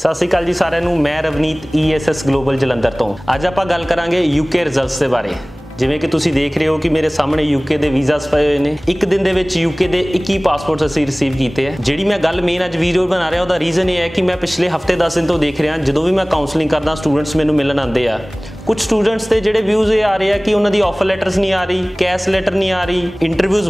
ਸਤਿ ਸ਼੍ਰੀ ਅਕਾਲ ਜੀ ਸਾਰਿਆਂ ਨੂੰ, ਮੈਂ ਰਵਨੀਤ ESS ਗਲੋਬਲ ਜਲੰਧਰ ਤੋਂ। ਅੱਜ ਆਪਾਂ ਗੱਲ ਕਰਾਂਗੇ UK ਰਿਜ਼ਲਟਸ ਦੇ ਬਾਰੇ। ਜਿਵੇਂ ਕਿ ਤੁਸੀਂ ਦੇਖ ਰਹੇ ਹੋ ਕਿ ਮੇਰੇ ਸਾਹਮਣੇ UK ਦੇ ਵੀਜ਼ਾਸ ਪਏ ਹੋਏ ਨੇ। ਇੱਕ ਦਿਨ ਦੇ ਵਿੱਚ UK ਦੇ 21 ਪਾਸਪੋਰਟਸ ਅਸੀਂ ਰਿਸੀਵ ਕੀਤੇ ਆ। ਜਿਹੜੀ ਮੈਂ ਗੱਲ ਮੇਨ ਅੱਜ ਵੀਡੀਓ ਬਣਾ ਰਿਹਾ, ਉਹਦਾ ਰੀਜ਼ਨ ਇਹ ਹੈ ਕਿ ਮੈਂ ਪਿਛਲੇ ਹਫ਼ਤੇ 10 ਦਿਨ ਤੋਂ ਦੇਖ ਰਿਹਾ, ਜਦੋਂ ਵੀ ਮੈਂ ਕਾਉਂਸਲਿੰਗ ਕਰਦਾ ਸਟੂਡੈਂਟਸ ਮੈਨੂੰ ਮਿਲਣ ਆਉਂਦੇ ਆ। ਕੁਝ ਸਟੂਡੈਂਟਸ ਦੇ ਜਿਹੜੇ ਵਿਊਜ਼ ਇਹ ਆ ਰਹੇ ਆ ਕਿ ਉਹਨਾਂ ਦੀ ਆਫਰ ਲੈਟਰਸ ਨਹੀਂ ਆ ਰਹੀ ਕੈਸ਼ ਲੈਟਰ ਨਹੀਂ ਆ ਰਹੀ ਇੰਟਰਵਿਊਜ਼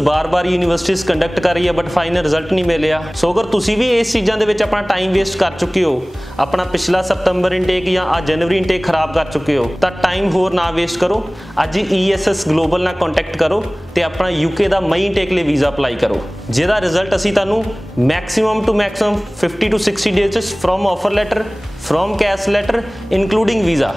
ਬਾਰ-ਬਾਰ ਯੂਨੀਵਰਸਿਟੀਜ਼ ਕੰਡਕਟ ਕਰ ਰਹੀ ਹੈ ਬਟ ਫਾਈਨਲ ਰਿਜ਼ਲਟ ਨਹੀਂ ਮਿਲਿਆ। ਸੋ ਅਗਰ ਤੁਸੀਂ ਵੀ ਇਸ ਚੀਜ਼ਾਂ ਦੇ ਵਿੱਚ ਆਪਣਾ ਟਾਈਮ ਵੇਸਟ ਕਰ ਚੁੱਕੇ ਹੋ, ਆਪਣਾ ਪਿਛਲਾ ਸਤੰਬਰ ਇਨਟੇਕ ਜਾਂ ਆ ਜਨਵਰੀ ਇਨਟੇਕ ਖਰਾਬ ਕਰ ਚੁੱਕੇ ਹੋ, ਤਾਂ ਟਾਈਮ ਹੋਰ ਨਾ ਵੇਸਟ ਕਰੋ। ਅੱਜ ਹੀ ESS ਗਲੋਬਲ ਨਾਲ ਕੰਟੈਕਟ ਕਰੋ ਤੇ ਆਪਣਾ ਯੂਕੇ ਦਾ ਮਈ ਇਨਟੇਕ ਲਈ ਵੀਜ਼ਾ ਅਪਲਾਈ ਕਰੋ। ਜਿਹਦਾ ਰਿਜ਼ਲਟ ਅਸੀਂ ਤੁਹਾਨੂੰ maximum to maximum 50 to 60 days from offer letter from cash letter including visa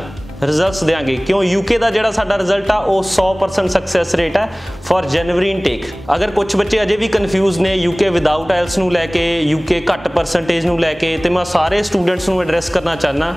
results ਦੇਾਂਗੇ ਕਿਉਂ? UK ਦਾ ਜਿਹੜਾ ਸਾਡਾ ਰਿਜ਼ਲਟ ਆ, ਉਹ 100% ਸਕਸੈਸ ਰੇਟ ਹੈ ਫॉर ਜਨਵਰੀ ਇਨਟੇਕ ਅਗਰ ਕੁਝ ਬੱਚੇ ਅਜੇ ਵੀ ਕਨਫਿਊਜ਼ ਨੇ UK ਵਿਦਆਊਟ ਆਇਲਸ ਨੂੰ ਲੈ ਕੇ ਯੂਕੇ ਘੱਟ ਪਰਸੈਂਟੇਜ ਨੂੰ ਲੈ ਕੇ, ਤੇ ਮੈਂ ਸਾਰੇ ਸਟੂਡੈਂਟਸ ਨੂੰ ਐਡਰੈਸ ਕਰਨਾ ਚਾਹਨਾ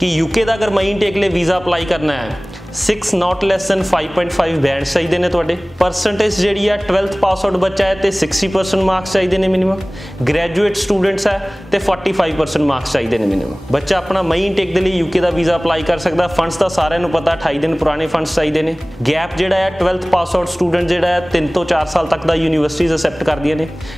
ਕਿ UK ਦਾ ਅਗਰ ਮਈ ਇਨਟੇਕ ਲਈ ਵੀਜ਼ਾ ਅਪਲਾਈ ਕਰਨਾ ਹੈ 6 not less than 5.5 ਬੈਂਡ ਚਾਹੀਦੇ ਨੇ ਤੁਹਾਡੇ। ਪਰਸੈਂਟੇਜ ਜਿਹੜੀ ਆ 12th ਪਾਸ ਆਊਟ ਬੱਚਾ ਹੈ ਤੇ 60% ਮਾਰਕਸ ਚਾਹੀਦੇ ਨੇ ਮਿਨੀਮਮ ਗ੍ਰੈਜੂਏਟ ਸਟੂਡੈਂਟਸ ਹੈ ਤੇ 45% ਮਾਰਕਸ ਚਾਹੀਦੇ ਨੇ ਮਿਨੀਮਮ ਬੱਚਾ ਆਪਣਾ ਮਈ ਇਨਟੇਕ ਦੇ ਲਈ UK ਦਾ ਵੀਜ਼ਾ ਅਪਲਾਈ ਕਰ ਸਕਦਾ। ਫੰਡਸ ਦਾ ਸਾਰਿਆਂ ਨੂੰ ਪਤਾ 28 ਦਿਨ ਪੁਰਾਣੇ ਫੰਡਸ ਚਾਹੀਦੇ ਨੇ। ਗੈਪ ਜਿਹੜਾ ਹੈ 12th ਪਾਸ ਆਊਟ ਸਟੂਡੈਂਟ ਜਿਹੜਾ ਹੈ 3 ਤੋਂ 4 ਸਾਲ ਤੱਕ ਦਾ ਯੂਨੀਵਰਸਿਟੀਜ਼ ਅਸੈਪਟ ਕਰਦੀਆਂ ਨੇ।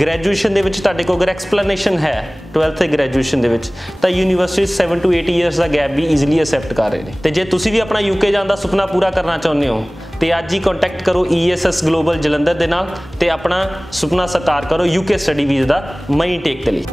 ਗ੍ਰੈਜੂਏਸ਼ਨ ਦੇ ਵਿੱਚ ਤੁਹਾਡੇ ਕੋਲ ਅਗਰ ਐਕਸਪਲੇਨੇਸ਼ਨ ਹੈ 12th ਤੇ ਗ੍ਰੈਜੂਏਸ਼ਨ ਦੇ ਵਿੱਚ, ਤਾਂ ਯੂਨੀਵਰਸਿਟੀ 7 ਟੂ 8 ਇਅਰਸ ਦਾ ਗੈਪ ਵੀ ਈਜ਼ੀਲੀ ਅਸੈਪਟ ਕਰ ਰਹੇ ਨੇ। ਤੇ ਜੇ ਤੁਸੀਂ ਵੀ ਆਪਣਾ UK ਜਾਣ ਦਾ ਸੁਪਨਾ ਪੂਰਾ ਕਰਨਾ ਚਾਹੁੰਦੇ ਹੋ, ਤੇ ਅੱਜ ਹੀ ਕੰਟੈਕਟ ਕਰੋ ESS ਗਲੋਬਲ ਜਲੰਧਰ ਦੇ ਨਾਲ, ਤੇ ਆਪਣਾ ਸੁਪਨਾ ਸਾਕਾਰ ਕਰੋ ਯੂਕੇ ਸਟੱਡੀ ਵੀਜ਼ਾ ਦਾ ਮਈ ਟੇਕ ਦੇ ਲਈ।